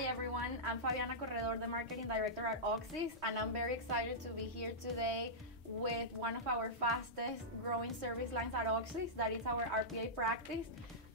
Hi everyone, I'm Fabiana Corredor, the Marketing Director at Auxis, and I'm very excited to be here today with one of our fastest growing service lines at Auxis, that is our RPA practice.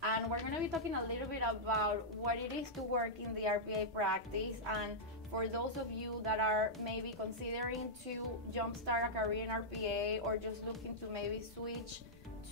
And we're going to be talking a little bit about what it is to work in the RPA practice. And for those of you that are maybe considering to jumpstart a career in RPA or just looking to maybe switch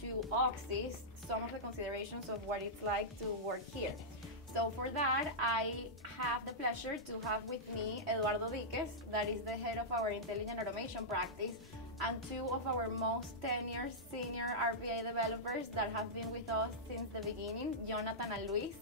to Auxis, some of the considerations of what it's like to work here. So for that, I have the pleasure to have with me Eduardo Viquez, that is the head of our intelligent automation practice, and two of our most tenured senior RPA developers that have been with us since the beginning, Jonathan and Luis.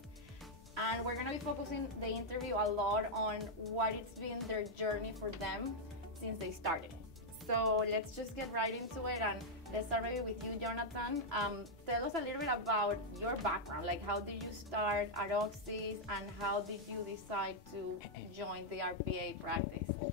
And we're gonna be focusing the interview a lot on what it's been their journey for them since they started. So let's just get right into it and let's start maybe with you, Jonathan. Um, tell us a little bit about your background. Like, how did you start at Auxis and how did you decide to join the RPA practice? All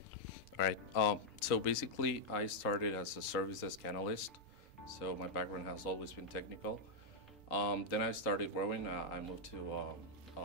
right. Um, so basically, I started as a service desk analyst. So my background has always been technical. Um, then I started growing. Uh, I moved to um, uh,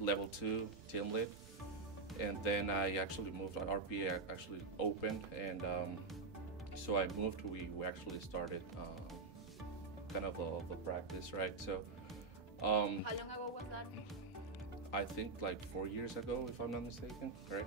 level two team lead and then I actually moved. RPA actually opened, and um, so I moved. We, we actually started uh, kind of a, a, practice, right? So. Um, How long ago was that? I think like four years ago, if I'm not mistaken, right?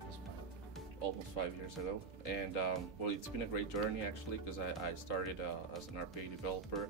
Almost five. Almost five years ago, and um, well, it's been a great journey actually because I, I started uh, as an RPA developer,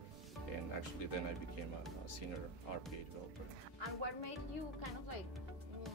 and actually then I became a, a senior RPA developer. And what made you kind of like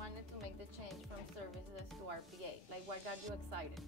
wanted to make the change from services to RPA? Like, what got you excited?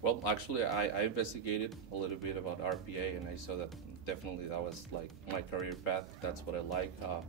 Well, actually, I, I investigated a little bit about RPA, and I saw that definitely that was like my career path. That's what I like, uh,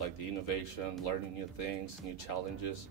like the innovation, learning new things, new challenges,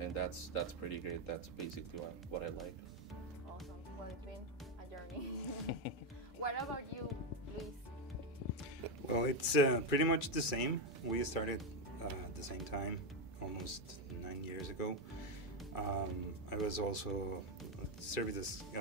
and that's that's pretty great. That's basically what, what I like. Awesome. Well, it's been a journey. what about you, Luis? Well, it's uh, pretty much the same. We started uh, at the same time almost nine years ago. Um, I was also a service uh,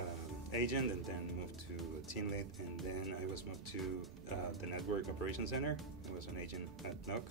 agent and then moved to team lead and then I was moved to uh, the network operations center. I was an agent at NOC.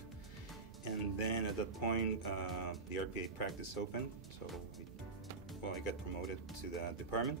And then at that point, uh, the RPA practice opened. So, we, well, I got promoted to that department.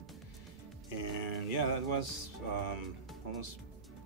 And yeah, that was um, almost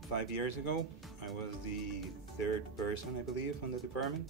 five years ago. I was the third person, I believe, on the department.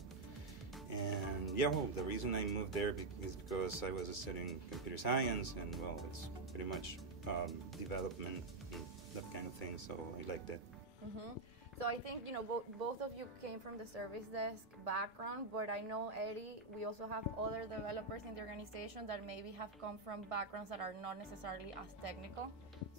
And yeah, well, the reason I moved there is because I was studying computer science, and well, it's pretty much um, development and that kind of thing. So I like that. Mm-hmm. So I think you know both both of you came from the service desk background, but I know Eddie, we also have other developers in the organization that maybe have come from backgrounds that are not necessarily as technical.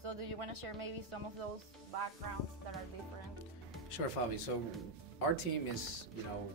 So do you want to share maybe some of those backgrounds that are different? Sure, Fabi. So our team is, you know,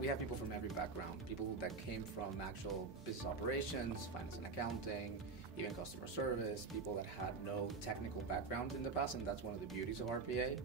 we have people from every background, people that came from actual business operations, finance and accounting, even customer service, people that had no technical background in the past, and that's one of the beauties of RPA,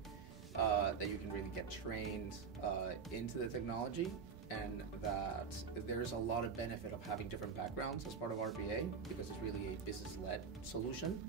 uh, that you can really get trained uh, into the technology and that there's a lot of benefit of having different backgrounds as part of RPA because it's really a business-led solution.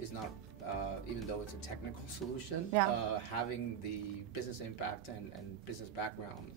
It's not, uh, even though it's a technical solution, yeah. Uh, having the business impact and, and business background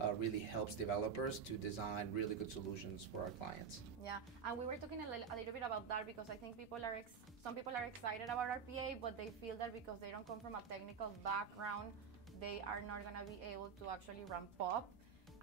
uh, really helps developers to design really good solutions for our clients. Yeah, and we were talking a, a little bit about that because I think people are ex- some people are excited about RPA, but they feel that because they don't come from a technical background, they are not going to be able to actually ramp up.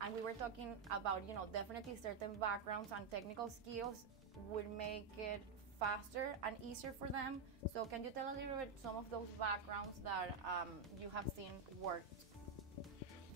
And we were talking about, you know, definitely certain backgrounds and technical skills would make it faster and easier for them. So, can you tell a little bit some of those backgrounds that um, you have seen worked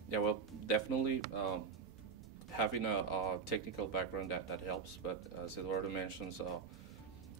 yeah, well, definitely um, having a, a, technical background that, that helps. But as Eduardo mentions, uh,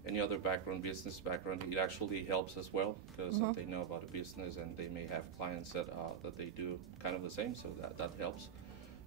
any other background, business background, it actually helps as well because mm-hmm. they know about a business and they may have clients that uh, that they do kind of the same, so that that helps.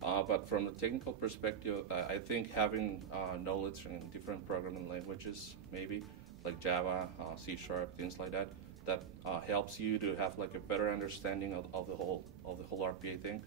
Uh, but from a technical perspective, I think having uh, knowledge in different programming languages, maybe like Java, uh, C Sharp, things like that, that uh, helps you to have like a better understanding of, of the whole of the whole RPA thing.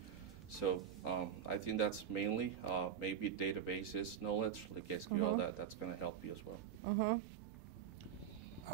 So um, I think that's mainly uh, maybe databases knowledge like SQL mm-hmm. that that's going to help you as well. Mm-hmm.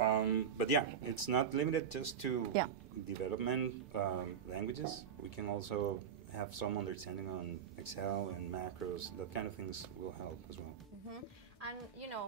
Um, but yeah, it's not limited just to yeah. development um, languages. We can also have some understanding on Excel and macros, that kind of things will help as well. Mm-hmm. And you know,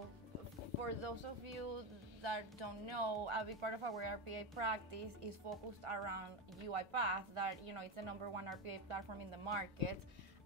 for those of you that don't know, a big part of our RPA practice is focused around UiPath. That you know, it's the number one RPA platform in the market.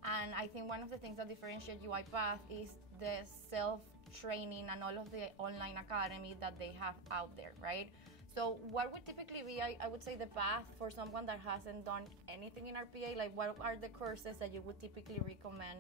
And I think one of the things that differentiates UiPath is the self training and all of the online academy that they have out there, right? So, what would typically be, I, I, would say, the path for someone that hasn't done anything in RPA? Like, what are the courses that you would typically recommend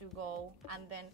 to go and then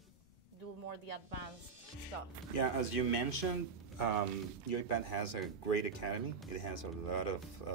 do more the advanced stuff? Yeah, as you mentioned, um, UiPath has a great academy. It has a lot of uh,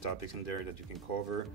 topics in there that you can cover.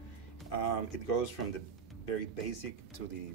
Um, it goes from the very basic to the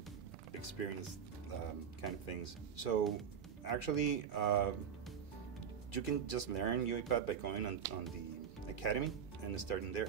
experienced um, kind of things. So actually, uh, you can just learn UiPath by going on, on the academy and starting there.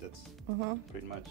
That's mm-hmm. pretty much.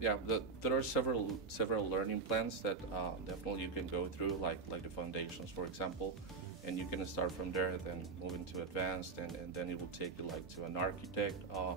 Yeah, the, there are several several learning plans that uh, definitely you can go through, like like the foundations, for example, and you can start from there, then move into advanced, and, and then it will take you like to an architect. Uh,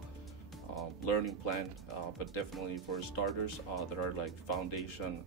uh, learning plan, uh, but definitely for starters, uh, there are like foundation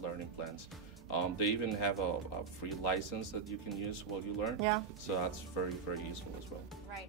learning plans. Um, they even have a, a, free license that you can use while you learn. Yeah. So that's very, very useful as well. Right.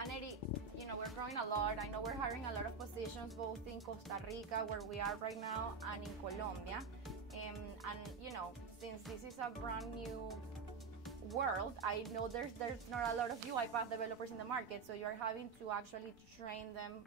And Eddie, you know, we're growing a lot. I know we're hiring a lot of positions both in Costa Rica, where we are right now, and in Colombia. Um, and, you know, since this is a brand new world, I know there's there's not a lot of UiPath developers in the market, so you're having to actually train them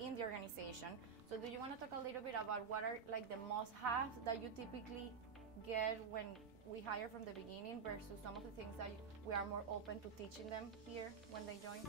in the organization. So do you want to talk a little bit about what are like the must-haves that you typically get when we hire from the beginning versus some of the things that we are more open to teaching them here when they join?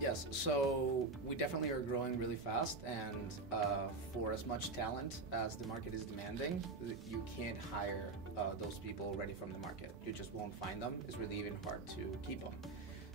Yes, so we definitely are growing really fast, and uh, for as much talent as the market is demanding, you can't hire uh, those people already from the market. You just won't find them. It's really even hard to keep them.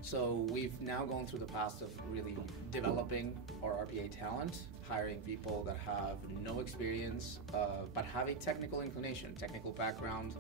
So we've now gone through the path of really developing our RPA talent, hiring people that have no experience uh, but have a technical inclination, technical background.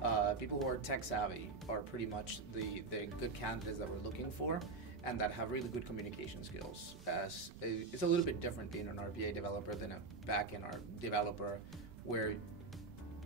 Uh, people who are tech savvy are pretty much the, the good candidates that we're looking for and that have really good communication skills. As uh, it's a little bit different being an RPA developer than a backend or developer, where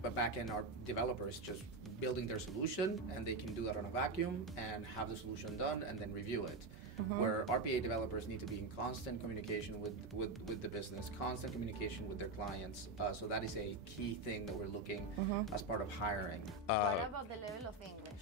a backend our developer is just building their solution and they can do that on a vacuum and have the solution done and then review it. Mm-hmm. Where RPA developers need to be in constant communication with, with, with the business, constant communication with their clients. Uh, so that is a key thing that we're looking mm-hmm. as part of hiring. Uh, what about the level of English?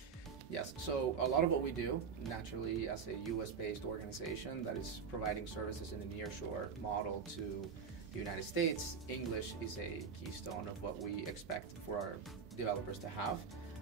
Yes, so a lot of what we do, naturally, as a US based organization that is providing services in a nearshore model to the United States, English is a keystone of what we expect for our developers to have.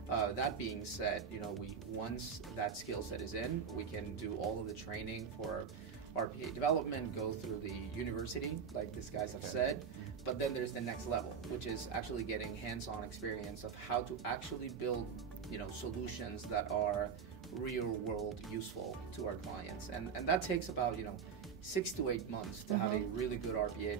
Uh, that being said, you know, we once that skill set is in, we can do all of the training for RPA development, go through the university, like these guys have said. But then there's the next level, which is actually getting hands-on experience of how to actually build you know solutions that are real world useful to our clients and and that takes about you know six to eight months to mm-hmm. have a mm-hmm. really good RPA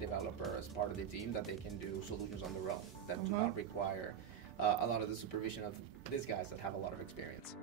developer as part of the team that they can do solutions on their own that mm-hmm. do not require uh, a lot of the supervision of these guys that have a lot of experience.